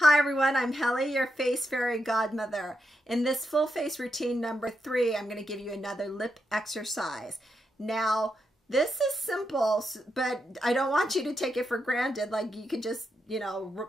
Hi everyone, I'm Helly, your face fairy godmother. In this full face routine number three, I'm going to give you another lip exercise. Now, this is simple, but I don't want you to take it for granted. Like you can just, you know,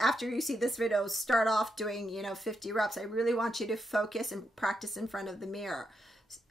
after you see this video, start off doing, you know, 50 reps. I really want you to focus and practice in front of the mirror.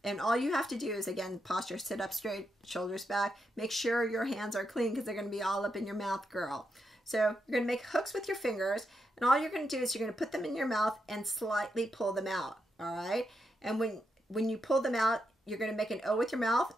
And all you have to do is, again, posture, sit up straight, shoulders back. Make sure your hands are clean because they're going to be all up in your mouth, girl. So you're going to make hooks with your fingers and all you're going to do is you're going to put them in your mouth and slightly pull them out. All right. And when, when you pull them out, you're going to make an O with your mouth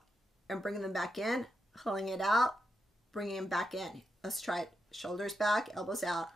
and bring them back in, pulling it out, bringing them back in. Let's try it. Shoulders back, elbows out.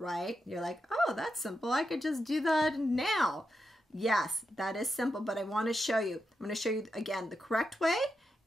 Right? You're like, oh, that's simple. I could just do that now. Yes, that is simple, but I want to show you. I'm going to show you again the correct way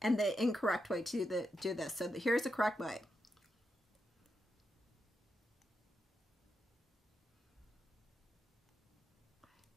and the incorrect way to do, the, do this. So here's the correct way.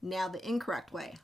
Now the incorrect way.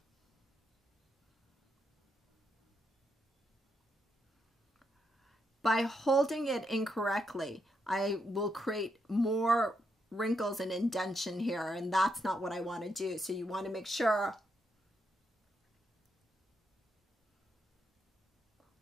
By holding it incorrectly, I will create more wrinkles and indention here and that's not what I want to do. So you want to make sure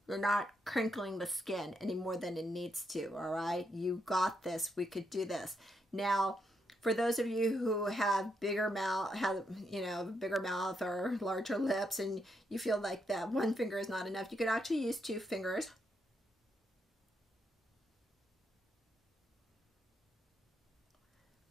you're not crinkling the skin any more than it needs to, all right? You got this. We could do this. Now, for those of you who have bigger mouth, have, you know, bigger mouth or larger lips and you feel like that one finger is not enough, you could actually use two fingers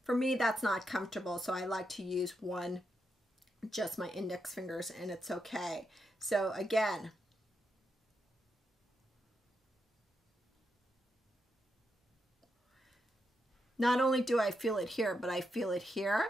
For me, that's not comfortable, so I like to use one, just my index fingers, and it's okay. So again, not only do I feel it here, but I feel it here.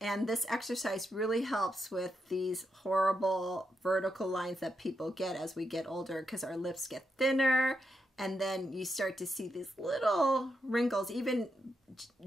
And this exercise really helps with these horrible vertical lines that people get as we get older because our lips get thinner and then you start to see these little wrinkles even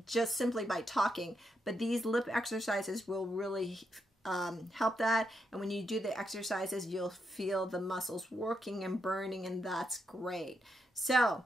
just simply by talking but these lip exercises will really um, help that. And when you do the exercises you'll feel the muscles working and burning and that's great. So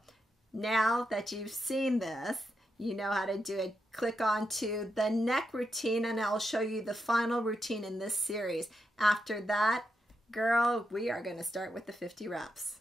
now that you've seen this you know how to do it. Click on to the neck routine and I'll show you the final routine in this series. After that girl we are going to start with the 50 reps